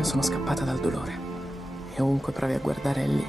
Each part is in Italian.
Io sono scappata dal dolore e ovunque provi a guardare è lì,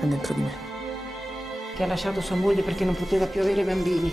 è dentro di me. Che ha lasciato sua moglie perché non poteva più avere bambini.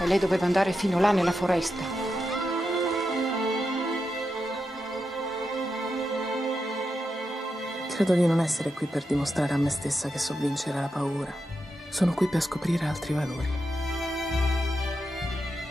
E lei doveva andare fino là nella foresta. Credo di non essere qui per dimostrare a me stessa che so vincere la paura. Sono qui per scoprire altri valori.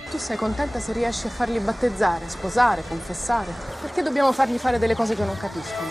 Tu sei contenta se riesci a farli battezzare, sposare, confessare? Perché dobbiamo fargli fare delle cose che non capiscono?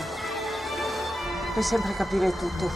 Puoi sempre capire tutto.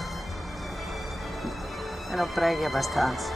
E non preghi abbastanza.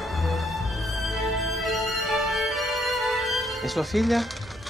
E sua figlia?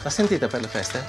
L'ha sentita per le feste?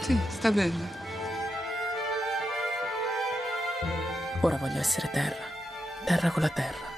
Sì, sta bene. Ora voglio essere terra, terra con la terra.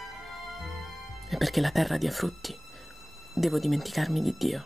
E perché la terra dia frutti, devo dimenticarmi di Dio.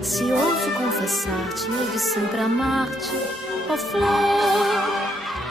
Se ouso confessar-te e de sempre amar-te, oh flor,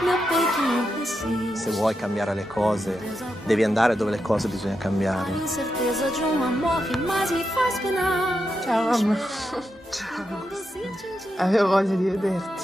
meu peito não resiste. Se vuoi cambiare le cose, devi andare dove le cose bisogna cambiare. A incerteza de um amor que mais me faz penar. Ciao mamma. Ciao. Avevo voglia di vederti.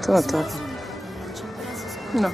Toto. No.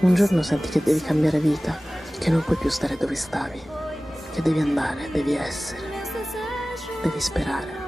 Un giorno senti che devi cambiare vita, che non puoi più stare dove stavi, che devi andare, devi essere, devi sperare.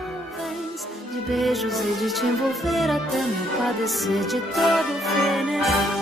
de beijos e de te envolver até meu padecer de todo frenesi.